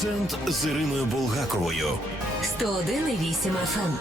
Акцент з Іриною Булгаковою. 101,8 FM.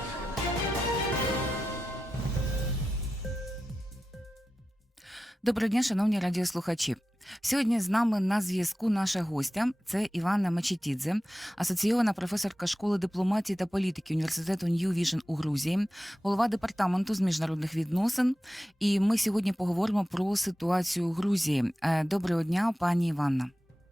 Доброго дня, шановні радіослухачі. Сьогодні з нами на зв'язку наша гостя це Іванна Мачетідзе, асоційована професорка школи дипломатії та політики університету New Vision у Грузії, голова департаменту з міжнародних відносин. І ми сьогодні поговоримо про ситуацію у Грузії. Е, Доброго дня, пані Іванна.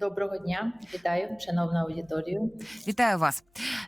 Доброго дня, вітаю, шановна аудиторію. Вітаю вас.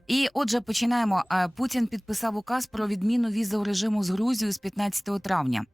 І отже, починаємо. Путін підписав указ про відміну візового режиму з Грузією з 15 травня.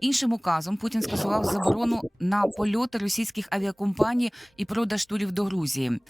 Іншим указом Путін скасував заборону на польоти російських авіакомпаній і продаж турів до Грузії.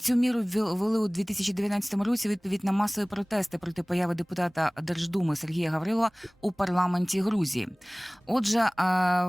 Цю міру ввел- ввели у 2019 році відповідь на масові протести проти появи депутата Держдуми Сергія Гаврилова у парламенті Грузії. Отже,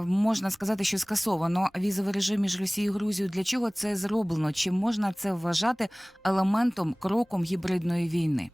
можна сказати, що скасовано візовий режим між Росією і Грузією. Для чого це зроблено? Чи можна це вважати елементом кроком гібридної війни?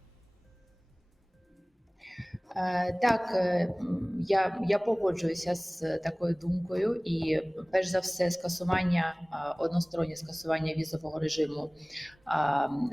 Е, Так, е, я, я погоджуюся з такою думкою, і перш за все, скасування а, одностороннє скасування візового режиму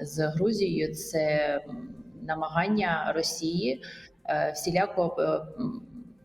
з Грузією це намагання Росії е, всіляко е,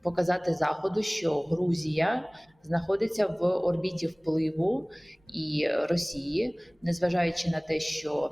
показати Заходу, що Грузія знаходиться в орбіті впливу і Росії, незважаючи на те, що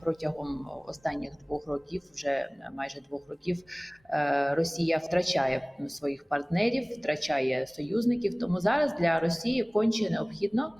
протягом останніх двох років, вже майже двох років, е, Росія втрачає своїх партнерів, втрачає союзників. Тому зараз для Росії конче необхідно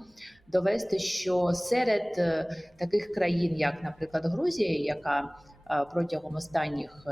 довести, що серед е, таких країн, як, наприклад, Грузія, яка е, протягом останніх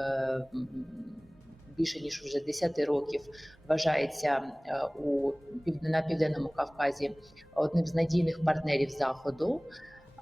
більше ніж вже 10 років вважається е, у на південному Кавказі одним з надійних партнерів заходу.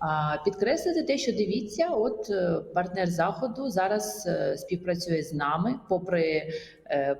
А підкреслити те, що дивіться, от е, партнер заходу зараз е, співпрацює з нами, попри,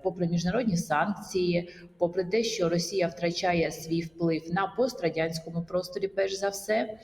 попри міжнародні санкції, попри те, що Росія втрачає свій вплив на пострадянському просторі, перш за все.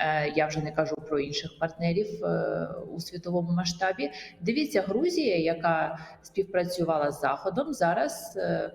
Е, Я вже не кажу про інших партнерів е, у світовому масштабі. Дивіться, Грузія, яка співпрацювала з Заходом, зараз е,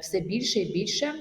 все більше і більше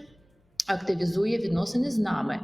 активізує відносини з нами.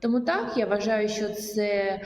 Тому так я вважаю, що це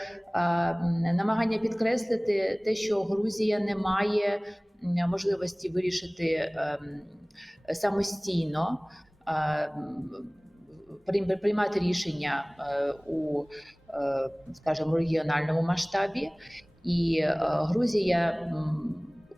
намагання підкреслити те, що Грузія не має можливості вирішити самостійно. приймати рішення у, скажімо, регіональному масштабі, і е, Грузія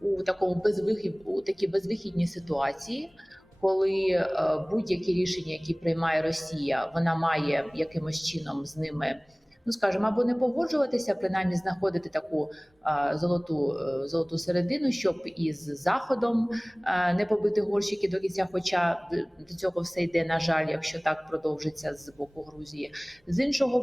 у такому безвихід, у такій безвихідній ситуації, коли е, будь-які рішення, які приймає Росія, вона має якимось чином з ними. Ну, скажімо, або не погоджуватися, принаймні знаходити таку а, золоту е, золоту середину, щоб із заходом а, не побити горщики до кінця. Хоча до цього все йде, на жаль, якщо так продовжиться з боку Грузії. З іншого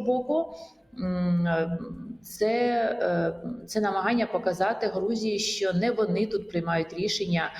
боку, е, це, е, це намагання показати Грузії, що не вони тут приймають рішення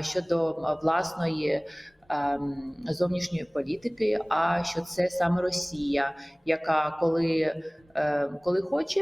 щодо власної. Ем, Зовнішньої політики, а що це саме Росія, яка коли, е, коли хоче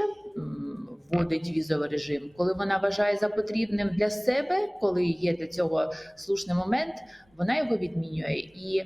вводить візовий режим, коли вона вважає за потрібним для себе, коли є для цього слушний момент, вона його відмінює. І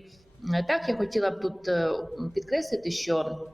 е, так я хотіла б тут е, підкреслити, що.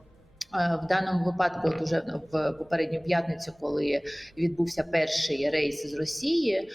е, В даному випадку, от уже в попередню п'ятницю, коли відбувся перший рейс з Росії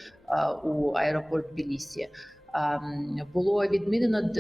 у аеропорт Білісі, ем, було відмінено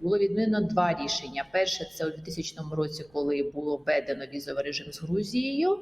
було відмінено два рішення. Перше це у 2000 році, коли було введено візовий режим з Грузією.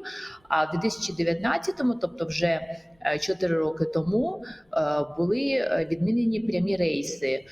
А в 2019-му, тобто вже 4 роки тому, е, були е, відмінені прямі рейси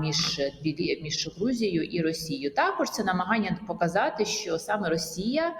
між між Грузією і Росією. Також це намагання показати, що саме Росія.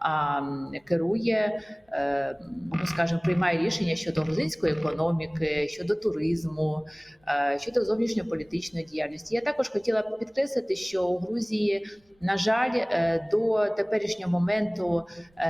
А, Керує, е, ну скажімо, приймає рішення щодо грузинської економіки, щодо туризму, е, щодо зовнішньополітичної діяльності. Я також хотіла підкреслити, що у Грузії, на жаль, е, до теперішнього моменту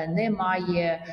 немає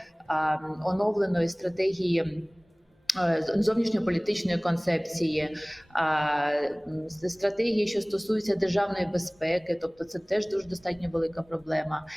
оновленої стратегії. Е, Зовнішньополітичної концепції, а, стратегії, що стосуються державної безпеки, тобто це теж дуже достатньо велика проблема.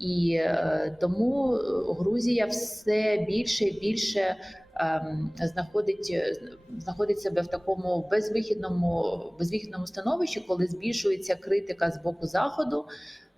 І е, тому е, Грузія все більше і більше ем, знаходить, е, знаходить себе в такому безвихідному, безвихідному становищі, коли збільшується критика з боку заходу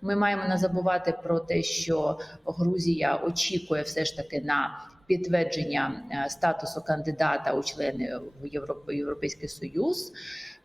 Ми маємо не забувати про те, що Грузія очікує все ж таки на підтвердження е, статусу кандидата у члени в Європ- Європейський Союз.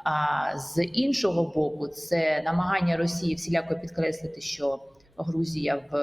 А з іншого боку, це намагання Росії всіляко підкреслити, що Грузія в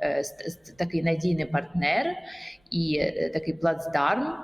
е, такий надійний партнер і е, такий плацдарм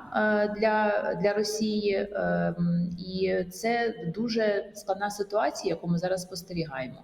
для, для Росії. Е, І це дуже складна ситуація, яку ми зараз спостерігаємо.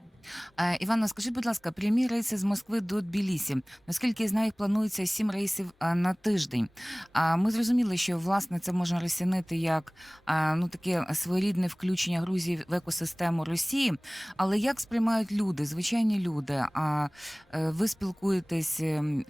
Е, Іванна, скажіть, будь ласка, прямі рейси з Москви до Тбілісі. Наскільки я знаю, їх планується сім рейсів е, на тиждень. А ми зрозуміли, що власне це можна розцінити як е, ну таке своєрідне включення Грузії в екосистему Росії. Але як сприймають люди, звичайні люди? А ви спілкуєтесь,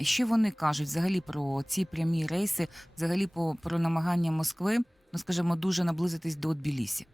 що вони кажуть взагалі про ці прямі рейси, взагалі по про намагання Москви, ну скажімо, дуже наблизитись до Тбілісі?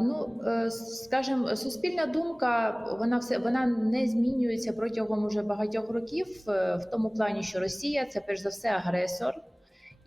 Ну, е, скажімо, суспільна думка вона все вона не змінюється протягом уже багатьох років, е, в тому плані, що Росія це перш за все агресор,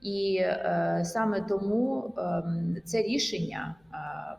і е, саме тому ем, це рішення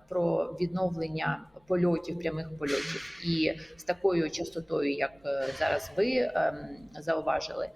про відновлення польотів, прямих польотів, і з такою частотою, як зараз ви ем, зауважили,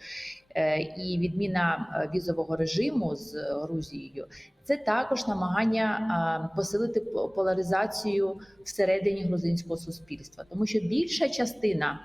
і відміна е, візового режиму з Грузією. Це також намагання посилити по- поляризацію всередині грузинського суспільства, тому що більша частина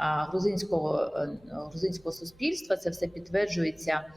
грузинського е, грузинського суспільства це все підтверджується е,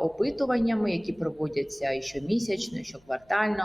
опитуваннями, які проводяться і щомісячно, і щоквартально.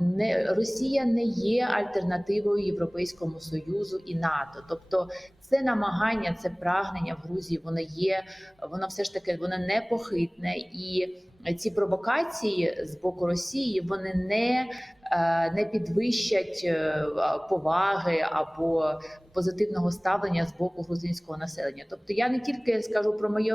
Не Росія не є альтернативою Європейському Союзу і НАТО. Тобто, це намагання, це прагнення в Грузії, воно є, воно все ж таки воно непохитне і ці провокації з боку Росії вони не, е, не підвищать е, поваги або позитивного ставлення з боку грузинського населення. Тобто я не тільки скажу про моє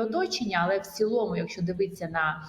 оточення, але в цілому, якщо дивитися на,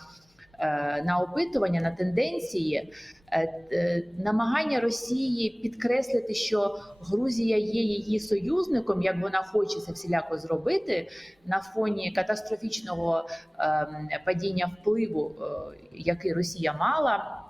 е, на опитування, на тенденції. Е, е, Намагання Росії підкреслити, що Грузія є її союзником, як вона хоче це всіляко зробити на фоні катастрофічного ем, падіння впливу, е, який Росія мала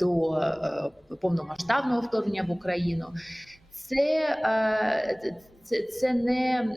до повномасштабного вторгнення в Україну. Це, це, це не,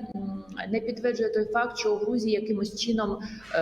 не підтверджує той факт, що у Грузії якимось чином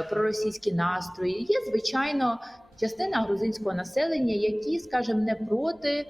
проросійські настрої. Є звичайно частина грузинського населення, які, скажімо, не проти.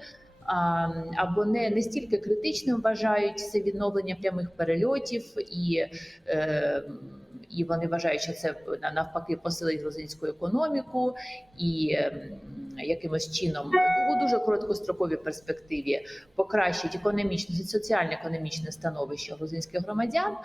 Або не, не стільки критичним вважають це відновлення прямих перельотів, і, е, і вони вважають, що це навпаки посилить грузинську економіку, і ем, якимось чином у дуже короткостроковій перспективі покращить економічне соціально-економічне становище грузинських громадян.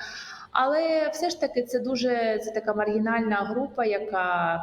Але все ж таки це дуже це така маргінальна група, яка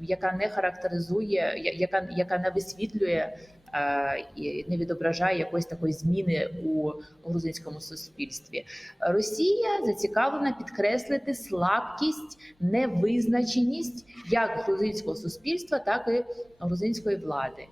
яка не характеризує, яка, яка не висвітлює е, і не відображає якоїсь такої зміни у грузинському суспільстві. Росія зацікавлена підкреслити слабкість, невизначеність як грузинського суспільства, так і грузинської влади.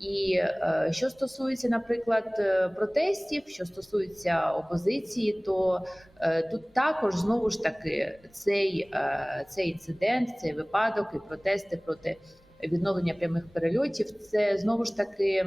І е, що стосується, наприклад, е, протестів, що стосується опозиції, то е, тут також знову ж таки цей, е, цей інцидент, цей випадок і протести проти відновлення прямих перельотів, це знову ж таки.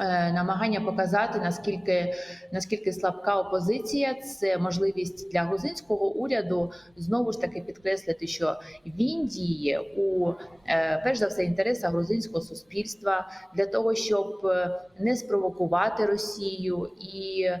е, Намагання показати наскільки наскільки слабка опозиція, це можливість для грузинського уряду знову ж таки підкреслити, що він діє у е, перш за все інтересах грузинського суспільства для того, щоб е, не спровокувати Росію, і е,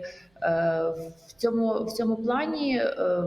в цьому в цьому плані, е,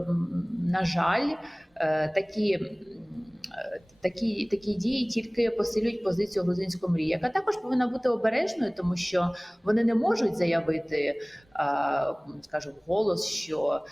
на жаль, е, такі. е, Такі такі дії тільки посилюють позицію грузинської мрії, яка також повинна бути обережною, тому що вони не можуть заявити, а, скажімо, голос, що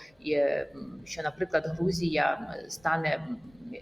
що, наприклад, Грузія стане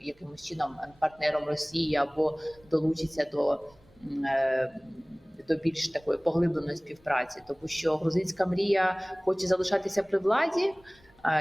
якимось чином партнером Росії або долучиться до. Е, До більш такої поглибленої співпраці, тому що грузинська мрія хоче залишатися при владі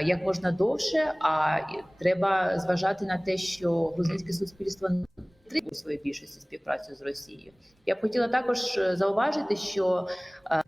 як можна довше. А треба зважати на те, що грузинське суспільство не у своїй більшості співпрацю з Росією. Я б хотіла також е, зауважити, що е,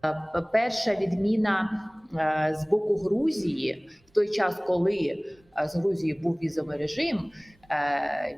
перша відміна е, з боку Грузії в той час, коли е, з Грузією був візовий режим, Е,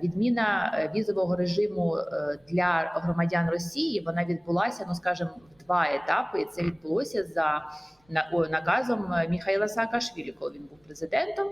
Відміна е, візового режиму е, для громадян Росії вона відбулася, ну скажімо, в два етапи. І це відбулося за наказом е, Міхайла Саакашвілі, коли він був президентом.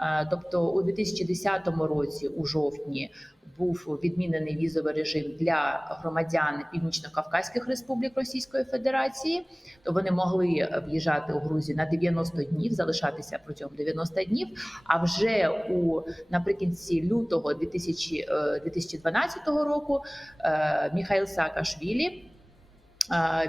Е, Тобто у 2010 році, у жовтні, був відмінений візовий режим для громадян північно-кавказьких республік Російської Федерації. То вони могли в'їжджати у Грузію на 90 днів, залишатися протягом 90 днів. А вже у наприкінці лютого 2000, е, 2012 року е, Міхайл Саакашвілі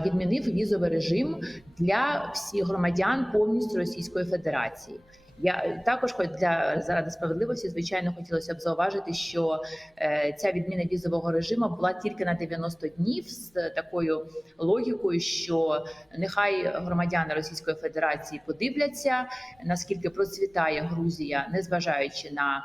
відмінив візовий режим для всіх громадян повністю Російської Федерації. Я також хоч для заради справедливості, звичайно, хотілося б зауважити, що е, ця відміна візового режиму була тільки на 90 днів з такою логікою, що нехай громадяни Російської Федерації подивляться, наскільки процвітає Грузія, незважаючи на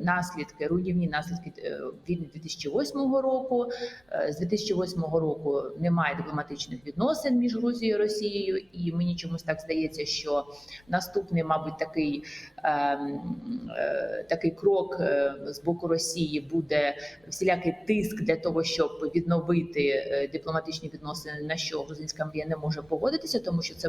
наслідки, руйнівні наслідки е, війни 2008 року. Е, З 2008 року немає дипломатичних відносин між Грузією і Росією, і мені чомусь так здається, що наступний, мабуть, такий, е, такий крок е, з боку Росії буде всілякий тиск для того, щоб відновити е, дипломатичні відносини, на що грузинська мрія не може погодитися, тому що це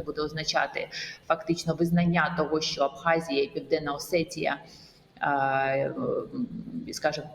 буде означати фактично визнання того, що Абхазія і Південна Осетія. Е, скажімо,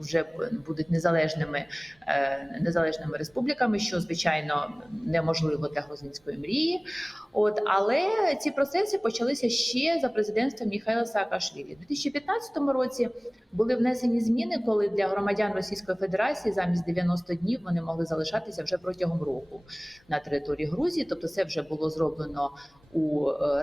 вже будуть незалежними е, незалежними республіками, що звичайно неможливо для грузинської мрії. От але ці процеси почалися ще за президентства Міхайла Саакашвілі. У 2015 році були внесені зміни, коли для громадян Російської Федерації замість 90 днів вони могли залишатися вже протягом року на території Грузії. Тобто, це вже було зроблено у е,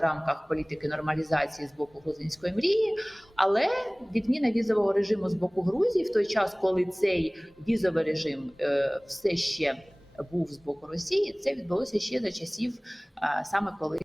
рамках політики нормалізації з боку грузинської мрії. Але відміна візового режиму з боку Грузії в той час, коли цей візовий режим е, все ще був з боку Росії, це відбулося ще за часів е, саме коли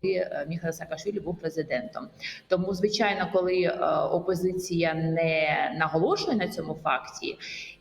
Міхайл Саакашвілі був президентом. Тому, звичайно, коли опозиція не наголошує на цьому факті,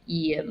і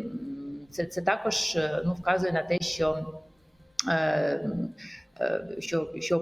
це, це також ну, вказує на те, що. Е, Що, що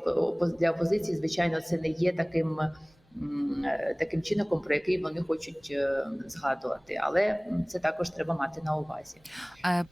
для опозиції, звичайно, це не є таким е, таким чинником, про який вони хочуть е, згадувати, але це також треба мати на увазі.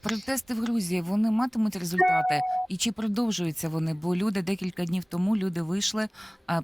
Протести в Грузії вони матимуть результати, і чи продовжуються вони? Бо люди декілька днів тому люди вийшли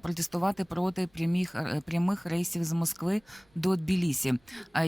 протестувати проти прямих прямих рейсів з Москви до Тбілісі.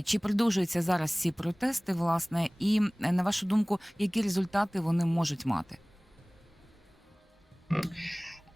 Чи продовжуються зараз ці протести, власне, і на вашу думку, які результати вони можуть мати?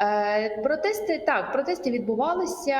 Е, Протести так, протести відбувалися.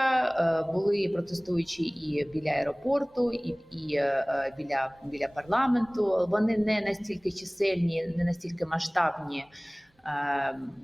е, Були протестуючі і біля аеропорту, і, і е, біля, біля парламенту. Вони не настільки чисельні, не настільки масштабні,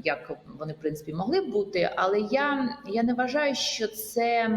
як вони в принципі могли б бути. Але я, я не вважаю, що це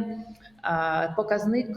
показник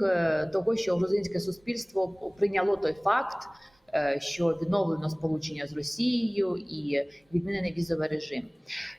того, що грузинське суспільство прийняло той факт. Е, Що відновлено сполучення з Росією і відмінений візовий режим.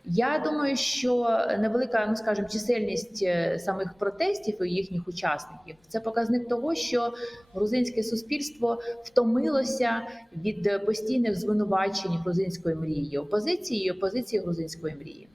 Я думаю, що невелика, ну скажімо, чисельність е, самих протестів і їхніх учасників це показник того, що грузинське суспільство втомилося від постійних звинувачень грузинської мрії, опозиції і опозиції грузинської мрії.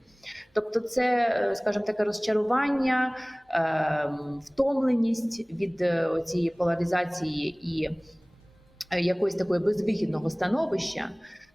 Тобто, це, е, скажімо, таке розчарування, ем, втомленість від цієї поляризації і е, якогось такого безвигідного становища.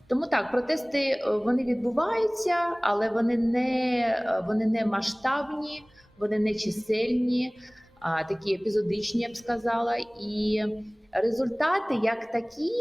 Тому так, протести е, вони відбуваються, але вони не е, вони не масштабні, вони не чисельні, а такі епізодичні, я б сказала. І результати, як такі,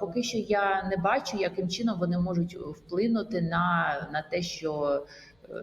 поки що я не бачу, яким чином вони можуть вплинути на, на те, що,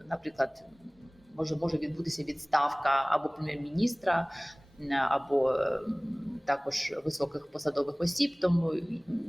наприклад, може може відбутися відставка або прем'єр-міністра, або також високих посадових осіб. Тому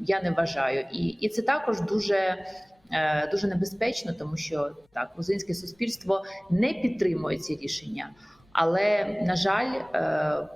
я не вважаю, і, і це також дуже. е, Дуже небезпечно, тому що так грузинське суспільство не підтримує ці рішення, але на жаль, е,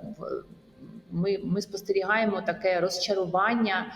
ми, ми спостерігаємо таке розчарування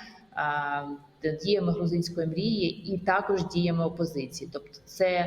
е, діями грузинської мрії і також діями опозиції. Тобто, це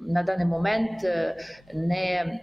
на даний момент е, не,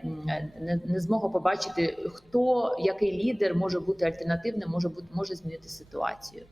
не, не змогу побачити, хто який лідер може бути альтернативним, може бути може змінити ситуацію.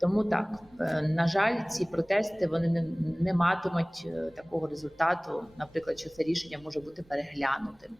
Тому так е, на жаль, ці протести вони не, не матимуть е, такого результату. Наприклад, що це рішення може бути переглянутим.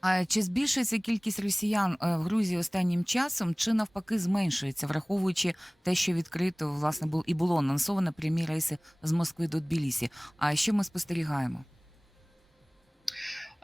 А чи збільшується кількість росіян е, в Грузії останнім часом, чи навпаки зменшується, враховуючи те, що відкрито власне бул і було анонсовано прямі рейси з Москви до Тбілісі? А що ми спостерігаємо?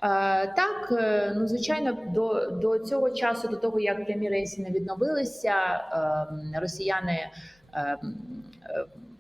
Е, Так, е, ну звичайно, до, до цього часу, до того як прямі рейси не відновилися, е, росіяни е, е,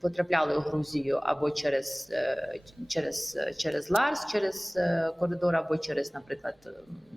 потрапляли у Грузію або через, е, через, через Ларс, через е, коридор, або через, наприклад,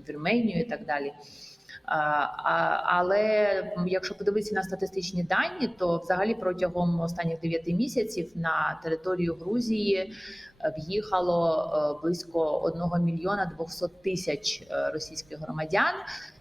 Вірменію і так далі. А, Але якщо подивитися на статистичні дані, то взагалі протягом останніх 9 місяців на територію Грузії е, в'їхало близько 1 мільйона 200 тисяч російських громадян.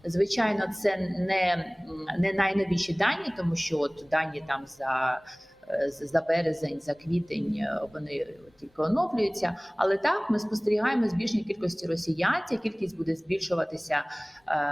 Звичайно, це не, не найновіші дані, тому що от дані там за. Е, За березень, за квітень е, вони тільки оновлюються. Але так ми спостерігаємо збільшення кількості росіян. Ця кількість буде збільшуватися е,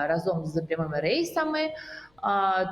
разом з прямими рейсами.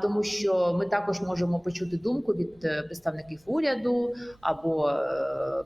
Тому що ми також можемо почути думку від е, представників уряду або е,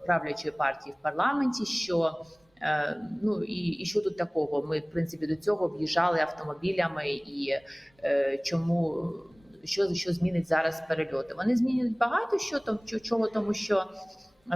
правлячої партії в парламенті, що е, ну і, і що тут такого? Ми в принципі до цього в'їжджали автомобілями, і е, чому що, що змінить зараз перельоти? Вони змінять багато що там чо- чого, тому що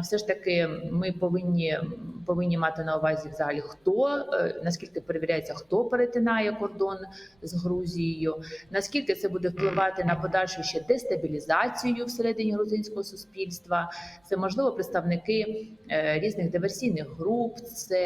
все ж таки ми повинні повинні мати на увазі взагалі хто е, наскільки перевіряється, хто перетинає кордон з Грузією, наскільки це буде впливати на подальшу ще дестабілізацію всередині грузинського суспільства. Це можливо представники е, різних диверсійних груп, це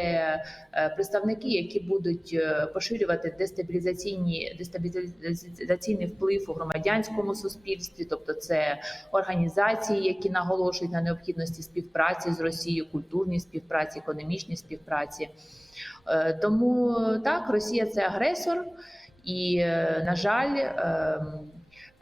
е, представники, які будуть поширювати дестабілізаційні дестабілізаційний вплив у громадянському суспільстві, тобто це організації, які наголошують на необхідності співпраці з Росією, культурній співпраці, економічній співпраці. Е, Тому так, Росія це агресор, і е, на жаль, е,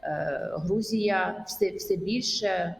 е, Грузія все, все більше е,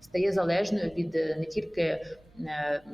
стає залежною від не тільки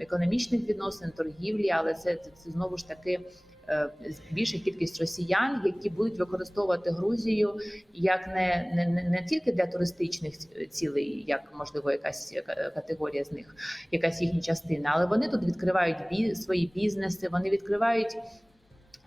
економічних відносин, торгівлі, але це, це, це знову ж таки. Е, Більша кількість росіян, які будуть використовувати Грузію як не, не, не, тільки для туристичних цілей, як можливо якась ка- категорія з них, якась їхня частина, але вони тут відкривають бі, свої бізнеси, вони відкривають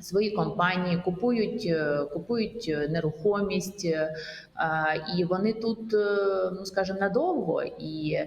свої компанії, купують, е, купують е, нерухомість, е, і вони тут, е, ну скажімо, надовго. І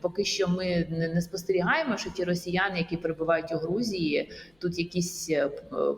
поки що ми не спостерігаємо, що ті росіяни, які перебувають у Грузії, тут якісь е,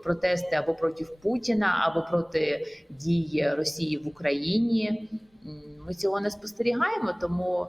протести або проти Путіна, або проти дій Росії в Україні. Ми цього не спостерігаємо, тому,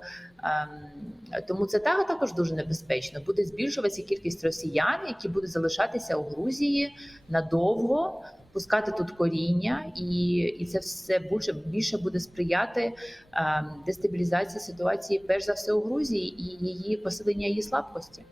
тому це також дуже небезпечно. Буде збільшуватися кількість росіян, які будуть залишатися у Грузії надовго, пускати тут коріння, і, і це все більше, більше буде сприяти ем, дестабілізації ситуації, перш за все у Грузії, і її посилення її слабкості.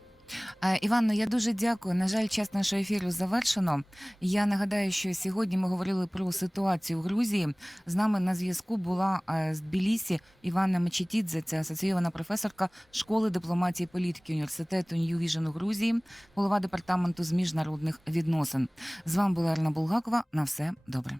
Е, Іванно, я дуже дякую. На жаль, час нашого ефіру завершено. Я нагадаю, що сьогодні ми говорили про ситуацію в Грузії. З нами на зв'язку була е, з Тбілісі Іванна Мечетідзе, це асоційована професорка школи дипломатії і політики університету New Vision у Грузії, голова департаменту з міжнародних відносин. З вами була Арна Булгакова. На все добре.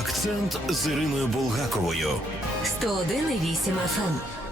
Акцент з Іриною Булгаковою. 101,8 FM.